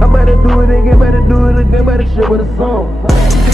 I better do it again, better do it again, better shit with a song.